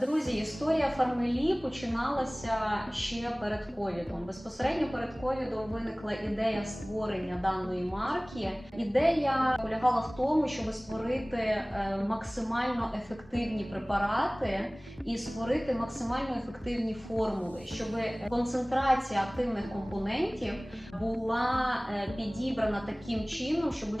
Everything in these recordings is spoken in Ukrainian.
Друзі, історія Фармелі починалася ще перед ковідом. Безпосередньо перед ковідом виникла ідея створення даної марки. Ідея полягала в тому, щоб створити е, максимально ефективні препарати і створити максимально ефективні формули, щоб концентрація активних компонентів була е, підібрана таким чином, щоб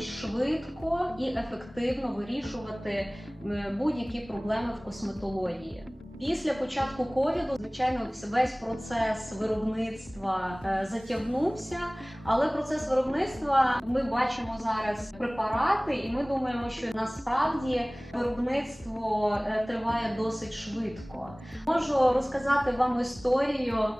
швидко і ефективно вирішувати е, будь-які проблеми в косметології. Після початку ковіду, звичайно, весь процес виробництва е, затягнувся, але процес виробництва ми бачимо зараз препарати, і ми думаємо, що насправді виробництво е, триває досить швидко. Можу розказати вам історію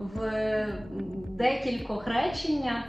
в декількох реченнях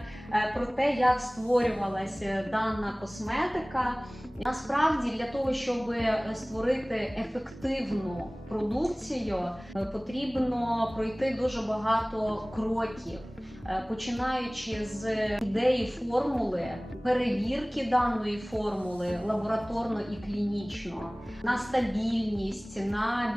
про те, як створювалася дана косметика. Насправді для того, щоб створити ефективну продукцію, е, потрібно пройти дуже багато кроків. Е, Починаючи з ідеї формули, перевірки даної формули лабораторно і клінічно, на стабільність, на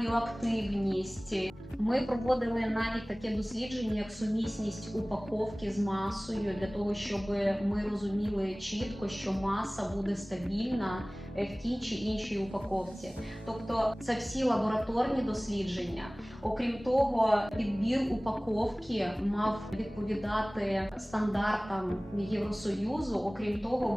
біоактивність. Ми проводили навіть таке дослідження, як сумісність упаковки з масою, для того, щоб ми розуміли чітко, що маса буде стабільна в тій чи іншій упаковці. Тобто це всі лабораторні дослідження. Окрім того, підбір упаковки мав відповідати стандартам Євросоюзу. Окрім того,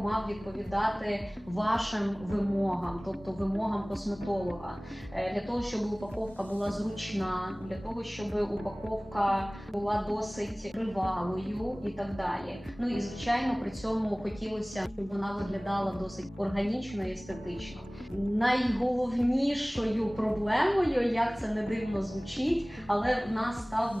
мав відповідати вашим вимогам, тобто вимогам косметолога, Е, для того, щоб упаковка була зручна, для того, щоб упаковка була досить тривалою і так далі. Ну і звичайно, при цьому хотілося, щоб вона виглядала досить органічно і естетично. Найголовнішою проблемою, як це не дивно звучить, але в нас став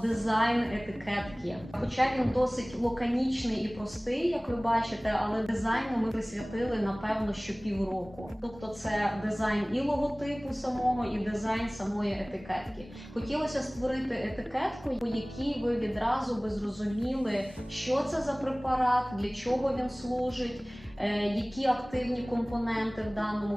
дизайн етикетки. Хоча він досить лаконічний і простий, як ви бачите, але дизайну ми присвятили напевно що півроку. Тобто, це дизайн і логотипу самого, і дизайн самої етикетки. Хотілося створити етикетку, по якій ви відразу би зрозуміли, що це за препарат, для чого він служить. Е, Які активні компоненти в даному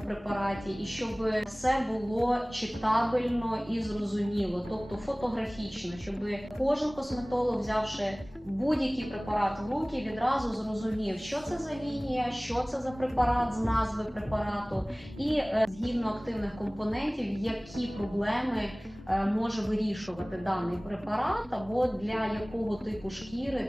препараті, і щоб все було читабельно і зрозуміло, тобто фотографічно, щоб кожен косметолог, взявши будь-який препарат в руки, відразу зрозумів, що це за лінія, що це за препарат з назви препарату, і е, згідно активних компонентів, які проблеми е, може вирішувати даний препарат, або для якого типу шкіри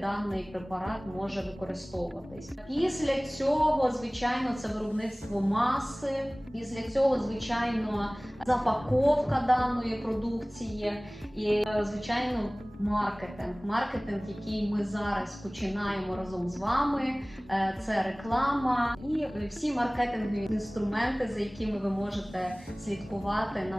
даний препарат може використовуватись. Після цього, звичайно, це виробництво маси. Після цього, звичайно, запаковка даної продукції і, звичайно, маркетинг. Маркетинг, який ми зараз починаємо разом з вами. Е, Це реклама і всі маркетингові інструменти, за якими ви можете слідкувати на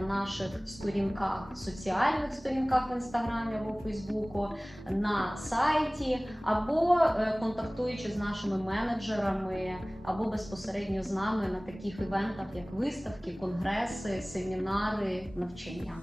наших сторінках, соціальних сторінках в інстаграмі або Фейсбуку, на сайті, або е, контактуючи з нашими менеджерами, або безпосередньо з нами на таких івентах, як виставки, конгреси, семінари, навчання.